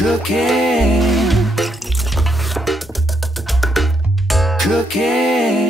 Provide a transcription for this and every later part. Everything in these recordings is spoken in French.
Cooking. Cooking.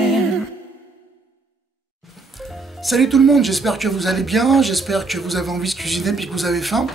Salut tout le monde, j'espère que vous allez bien, j'espère que vous avez envie de cuisiner puis que vous avez faim.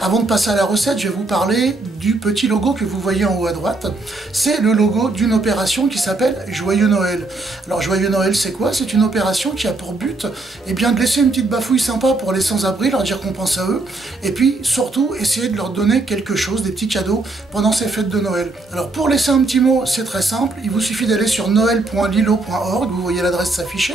Avant de passer à la recette, je vais vous parler du petit logo que vous voyez en haut à droite. C'est le logo d'une opération qui s'appelle Joyeux Noël. Alors Joyeux Noël, c'est quoi? C'est une opération qui a pour but eh bien, de laisser une petite bafouille sympa pour les sans-abri, leur dire qu'on pense à eux, et puis surtout essayer de leur donner quelque chose, des petits cadeaux pendant ces fêtes de Noël. Alors pour laisser un petit mot, c'est très simple, il vous suffit d'aller sur noël.lilo.org, vous voyez l'adresse s'afficher,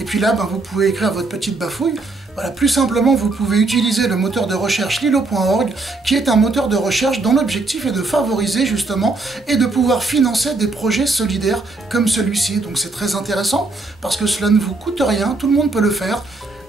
et puis là, ben, vous pouvez écrire votre petite bafouille. Voilà, plus simplement, vous pouvez utiliser le moteur de recherche lilo.org, qui est un moteur de recherche dont l'objectif est de favoriser justement et de pouvoir financer des projets solidaires comme celui-ci. Donc c'est très intéressant parce que cela ne vous coûte rien, tout le monde peut le faire.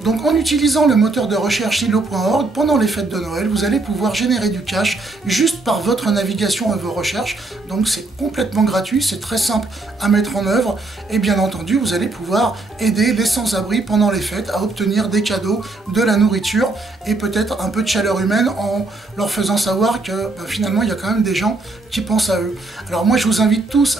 Donc en utilisant le moteur de recherche Lilo.org, pendant les fêtes de Noël, vous allez pouvoir générer du cash juste par votre navigation et vos recherches. Donc c'est complètement gratuit, c'est très simple à mettre en œuvre. Et bien entendu, vous allez pouvoir aider les sans-abri pendant les fêtes à obtenir des cadeaux, de la nourriture et peut-être un peu de chaleur humaine en leur faisant savoir que bah, finalement il y a quand même des gens qui pensent à eux. Alors moi je vous invite tous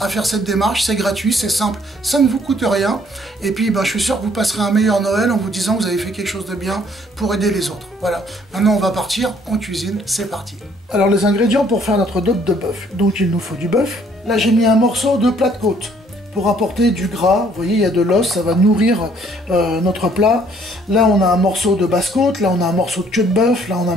à faire cette démarche, c'est gratuit, c'est simple, ça ne vous coûte rien. Et puis bah, je suis sûr que vous passerez un meilleur Noël en vous disant vous avez fait quelque chose de bien pour aider les autres. Voilà, maintenant on va partir en cuisine, c'est parti. Alors les ingrédients pour faire notre dot de bœuf. Donc il nous faut du bœuf. Là j'ai mis un morceau de plat de côte pour apporter du gras. Vous voyez, il y a de l'os, ça va nourrir euh, notre plat. Là, on a un morceau de basse-côte, là, on a un morceau de queue de bœuf, là, on a,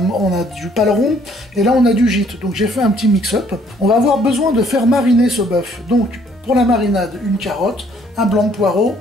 on a du paleron, et là, on a du gîte. Donc, j'ai fait un petit mix-up. On va avoir besoin de faire mariner ce bœuf. Donc, pour la marinade, une carotte, un blanc de poireau,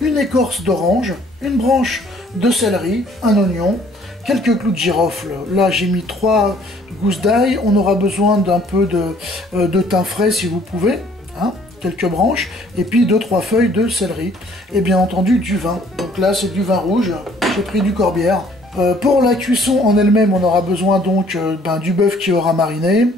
une écorce d'orange, une branche de céleri, un oignon, quelques clous de girofle. Là, j'ai mis trois gousses d'ail. On aura besoin d'un peu de, euh, de thym frais si vous pouvez. Hein quelques branches, et puis deux trois feuilles de céleri, et bien entendu du vin. Donc là c'est du vin rouge, j'ai pris du corbière. Euh, pour la cuisson en elle-même, on aura besoin donc euh, ben, du bœuf qui aura mariné,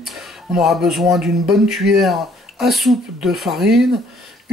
on aura besoin d'une bonne cuillère à soupe de farine,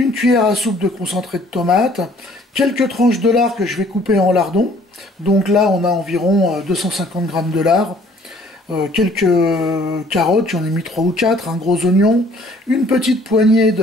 une cuillère à soupe de concentré de tomate, quelques tranches de lard que je vais couper en lardons, donc là on a environ 250 g de lard, euh, quelques carottes, j'en ai mis 3 ou 4, un gros oignon, une petite poignée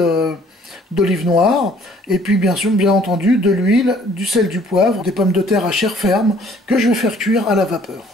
d'olive noire, et puis bien sûr, bien entendu, de l'huile, du sel, du poivre, des pommes de terre à chair ferme, que je vais faire cuire à la vapeur.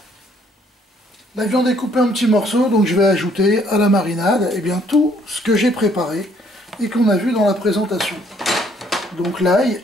La viande est coupée en petits morceaux, donc je vais ajouter à la marinade eh bien, tout ce que j'ai préparé et qu'on a vu dans la présentation. Donc l'ail,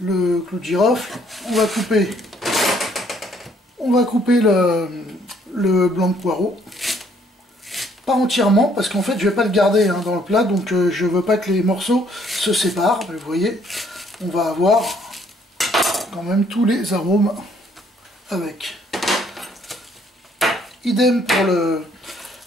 le clou de girofle, on va couper, on va couper le, blanc de poireau. Pas entièrement, parce qu'en fait je vais pas le garder hein, dans le plat, donc euh, je veux pas que les morceaux se séparent. Vous voyez, on va avoir quand même tous les arômes avec. Idem pour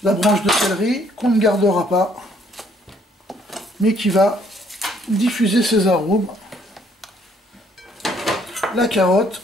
la branche de céleri, qu'on ne gardera pas, mais qui va diffuser ses arômes la carotte.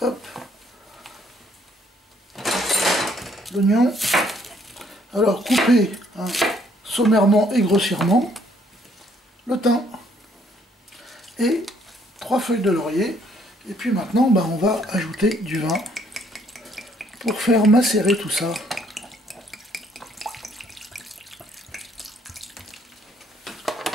hop. L'oignon. Alors couper hein, sommairement et grossièrement. Le thym. Et trois feuilles de laurier. Et puis maintenant, ben, on va ajouter du vin pour faire macérer tout ça.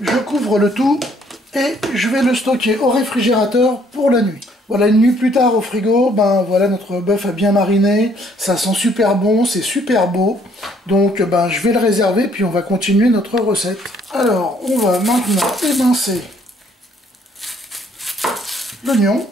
Je couvre le tout et je vais le stocker au réfrigérateur pour la nuit. Voilà, une nuit plus tard au frigo, ben voilà, notre bœuf a bien mariné, ça sent super bon, c'est super beau. Donc ben je vais le réserver, puis on va continuer notre recette. Alors, on va maintenant émincer l'oignon.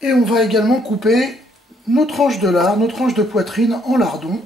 Et on va également couper nos tranches de lard, nos tranches de poitrine en lardons.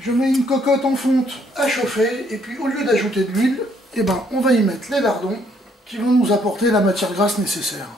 Je mets une cocotte en fonte à chauffer et puis au lieu d'ajouter de l'huile, eh ben, on va y mettre les lardons qui vont nous apporter la matière grasse nécessaire.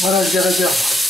Voilà, je les réserve.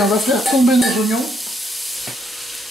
On va faire tomber nos oignons.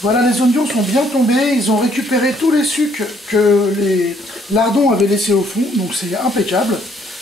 Voilà, les oignons sont bien tombés, ils ont récupéré tous les sucs que les lardons avaient laissés au fond, donc c'est impeccable.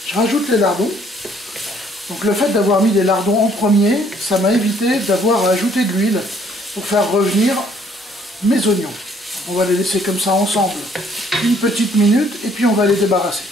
Je rajoute les lardons. Donc le fait d'avoir mis des lardons en premier, ça m'a évité d'avoir à ajouter de l'huile pour faire revenir mes oignons. On va les laisser comme ça ensemble une petite minute et puis on va les débarrasser.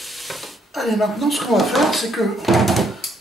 Allez, maintenant ce qu'on va faire, c'est que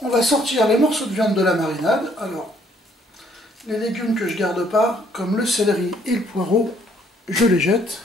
on va sortir les morceaux de viande de la marinade. Alors, les légumes que je garde pas, comme le céleri et le poireau, je les jette.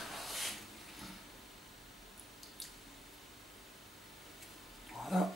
Voilà.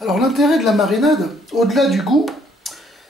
Alors l'intérêt de la marinade, au-delà du goût,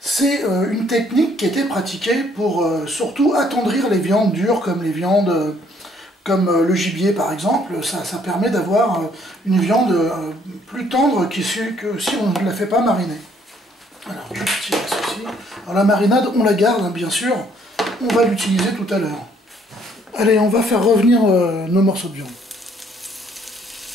c'est euh, une technique qui était pratiquée pour euh, surtout attendrir les viandes dures comme les viandes euh, comme le gibier par exemple. Ça, ça permet d'avoir une viande plus tendre que si on ne la fait pas mariner. Alors, je tire ceci. Alors la marinade, on la garde, hein, bien sûr. On va l'utiliser tout à l'heure. Allez, on va faire revenir euh, nos morceaux de viande.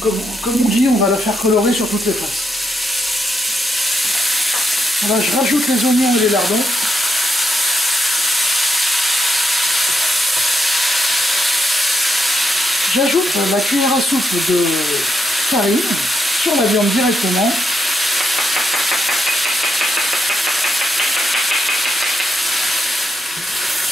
Comme, on dit, on va la faire colorer sur toutes les faces. Voilà, je rajoute les oignons et les lardons. J'ajoute la cuillère à soupe de farine sur la viande directement.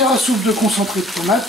À soupe de concentré de tomate.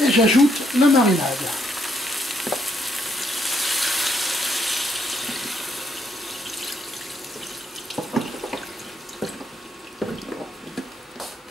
Et j'ajoute la marinade.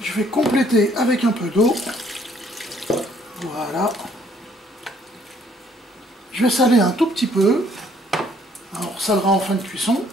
Je vais compléter avec un peu d'eau. Voilà. Je vais saler un tout petit peu. on salera en fin de cuisson.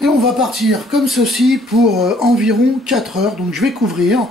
Et on va partir comme ceci pour euh, environ 4 heures. Donc je vais couvrir.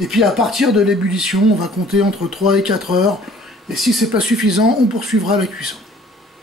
Et puis à partir de l'ébullition, on va compter entre 3 et 4 heures. Et si c'est pas suffisant, on poursuivra la cuisson.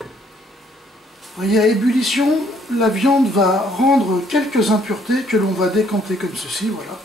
Vous voyez, à ébullition, la viande va rendre quelques impuretés que l'on va décanter comme ceci. Voilà.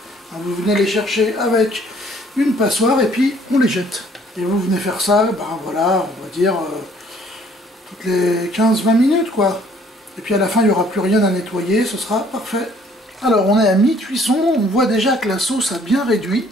vous venez les chercher avec une passoire et puis on les jette. Et vous venez faire ça, ben voilà, on va dire... Euh, toutes les 15-20 minutes, quoi. Et puis à la fin, il n'y aura plus rien à nettoyer, ce sera parfait. Alors, on est à mi-cuisson, on voit déjà que la sauce a bien réduit.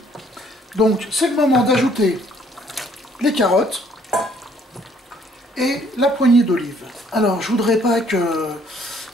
Donc, c'est le moment d'ajouter les carottes et la poignée d'olive. Alors, je voudrais pas que,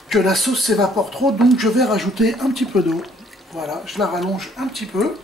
que la sauce s'évapore trop, donc je vais rajouter un petit peu d'eau. Voilà, je la rallonge un petit peu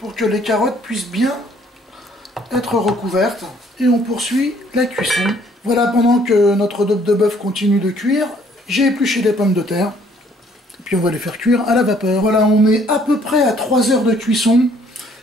pour que les carottes puissent bien être recouvertes. Et on poursuit la cuisson voilà, pendant que notre dope de bœuf continue de cuire, j'ai épluché des pommes de terre. Puis on va les faire cuire à la vapeur. Voilà, on est à peu près à 3 heures de cuisson.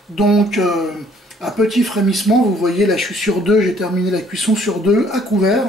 Donc, euh, à petit frémissement, vous voyez, là je suis sur 2, j'ai terminé la cuisson sur 2, à couvert.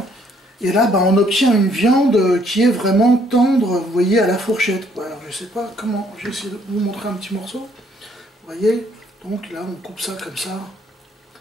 Et là, bah, on obtient une viande qui est vraiment tendre, vous voyez, à la fourchette. Alors, je sais pas comment, je vais essayer de vous montrer un petit morceau. Vous voyez, donc là, on coupe ça comme ça.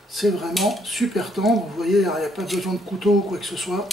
C'est vraiment super tendre. Vous voyez, il n'y a pas besoin de couteau ou quoi que ce soit.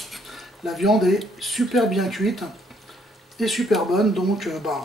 La viande est super bien cuite et super bonne. Donc, euh, bah,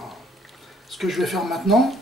ce que je vais faire maintenant,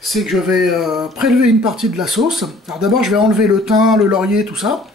c'est que je vais euh, prélever une partie de la sauce. Alors d'abord, je vais enlever le thym, le laurier, tout ça.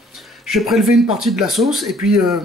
Je vais prélever une partie de la sauce et puis euh,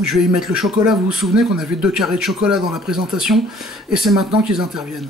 je vais y mettre le chocolat. Vous vous souvenez qu'on avait deux carrés de chocolat dans la présentation et c'est maintenant qu'ils interviennent.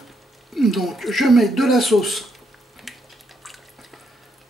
Donc, je mets de la sauce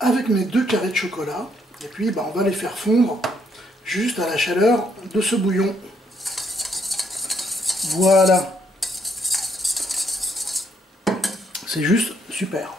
avec mes deux carrés de chocolat. Et puis bah, on va les faire fondre juste à la chaleur de ce bouillon. Voilà. C'est juste super.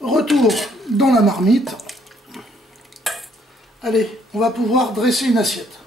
Retour dans la marmite. Allez, on va pouvoir dresser une assiette.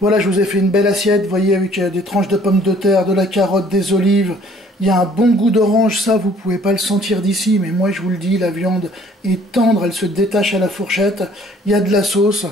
Voilà, je vous ai fait une belle assiette, vous voyez, avec euh, des tranches de pommes de terre, de la carotte, des olives, il y a un bon goût d'orange, ça vous pouvez pas le sentir d'ici, mais moi je vous le dis, la viande est tendre, elle se détache à la fourchette, il y a de la sauce.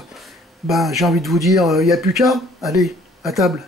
Ben j'ai envie de vous dire, euh, il n'y a plus qu'à. Allez, à table.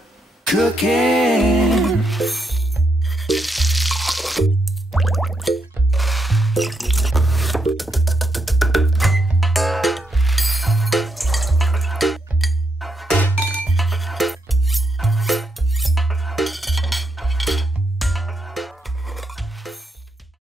Cooking.